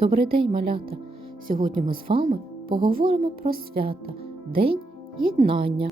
Добрий день, малята! Сьогодні ми з вами поговоримо про свята День єднання.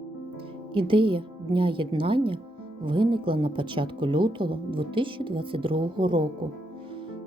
Ідея Дня єднання виникла на початку лютого 2022 року,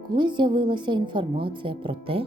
коли з'явилася інформація про те,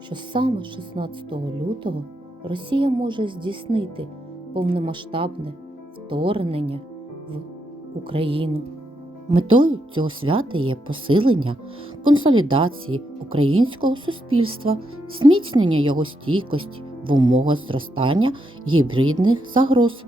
що саме 16 лютого Росія може здійснити повномасштабне вторгнення в Україну. Метою цього свята є посилення консолідації українського суспільства, зміцнення його стійкості в умовах зростання гібридних загроз,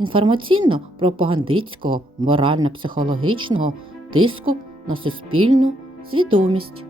інформаційно-пропагандистського, морально-психологічного тиску на суспільну свідомість.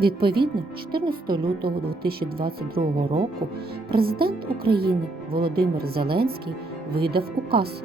Відповідно, 14 лютого 2022 року президент України Володимир Зеленський видав указ,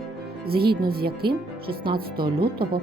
згідно з яким 16 лютого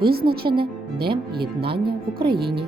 визначене Днем Єднання в Україні.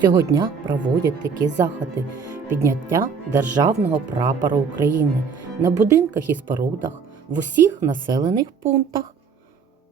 Цього дня проводять такі заходи підняття державного прапора України на будинках і спорудах в усіх населених пунктах,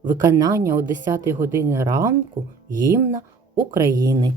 виконання о 10 годині ранку гімна України.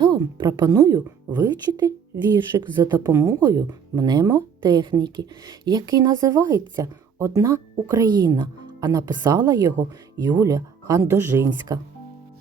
Я вам пропоную вивчити віршик за допомогою мнемотехніки, який називається Одна Україна, а написала його Юля Хандожинська.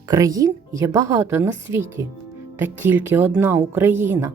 Країн є багато на світі, та тільки одна Україна.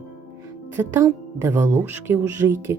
Це там, де волошки у житі,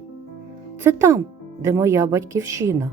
це там, де моя батьківщина,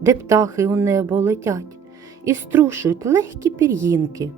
де птахи у небо летять і струшують легкі пір'їнки,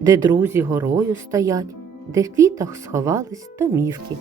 де друзі горою стоять, де в квітах сховались домівки.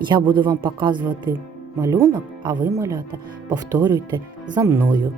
Я буду вам показувати малюнок, а ви, малята, повторюйте за мною.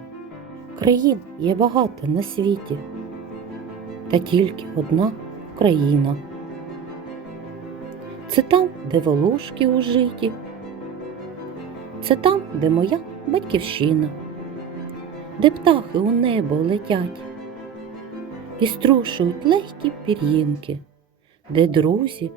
Країн є багато на світі, та тільки одна Україна. Це там, де волошки у житі, це там, де моя батьківщина, де птахи у небо летять і струшують легкі пір'їнки, де друзі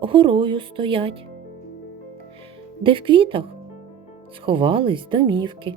горою стоять, де в квітах сховались домівки,